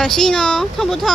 小心哦痛不痛？